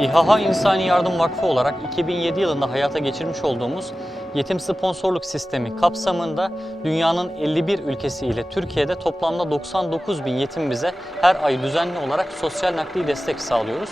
İHA İnsani Yardım Vakfı olarak 2007 yılında hayata geçirmiş olduğumuz yetim sponsorluk sistemi kapsamında dünyanın 51 ülkesi ile Türkiye'de toplamda 99 bin yetimimize her ay düzenli olarak sosyal nakli destek sağlıyoruz.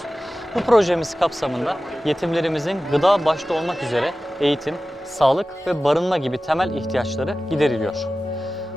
Bu projemiz kapsamında yetimlerimizin gıda başta olmak üzere eğitim, sağlık ve barınma gibi temel ihtiyaçları gideriliyor.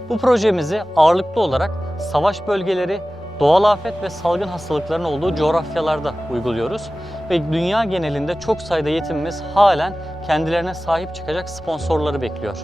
Bu projemizi ağırlıklı olarak savaş bölgeleri, doğal afet ve salgın hastalıkların olduğu coğrafyalarda uyguluyoruz. Ve dünya genelinde çok sayıda yetimimiz halen kendilerine sahip çıkacak sponsorları bekliyor.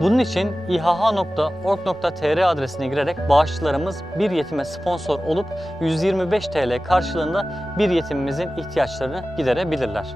Bunun için ihh.org.tr adresine girerek bağışçılarımız bir yetime sponsor olup 125 TL karşılığında bir yetimimizin ihtiyaçlarını giderebilirler.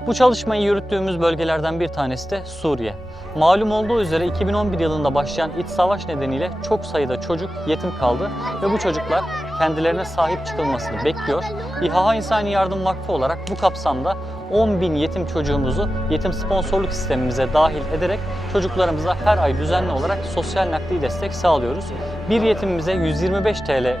Bu çalışmayı yürüttüğümüz bölgelerden bir tanesi de Suriye. Malum olduğu üzere 2011 yılında başlayan iç savaş nedeniyle çok sayıda çocuk yetim kaldı ve bu çocuklar kendilerine sahip çıkılmasını bekliyor. İHA İnsani Yardım Vakfı olarak bu kapsamda 10 bin yetim çocuğumuzu yetim sponsorluk sistemimize dahil ederek çocuklarımıza her ay düzenli olarak sosyal nakli destek sağlıyoruz. Bir yetimimize 125 TL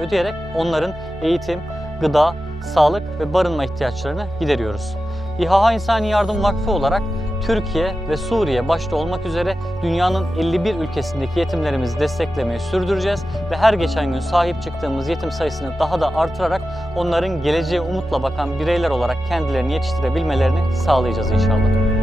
ödeyerek onların eğitim, gıda, sağlık ve barınma ihtiyaçlarını gideriyoruz. İHA İnsani Yardım Vakfı olarak Türkiye ve Suriye başta olmak üzere dünyanın 51 ülkesindeki yetimlerimizi desteklemeyi sürdüreceğiz ve her geçen gün sahip çıktığımız yetim sayısını daha da artırarak onların geleceğe umutla bakan bireyler olarak kendilerini yetiştirebilmelerini sağlayacağız inşallah.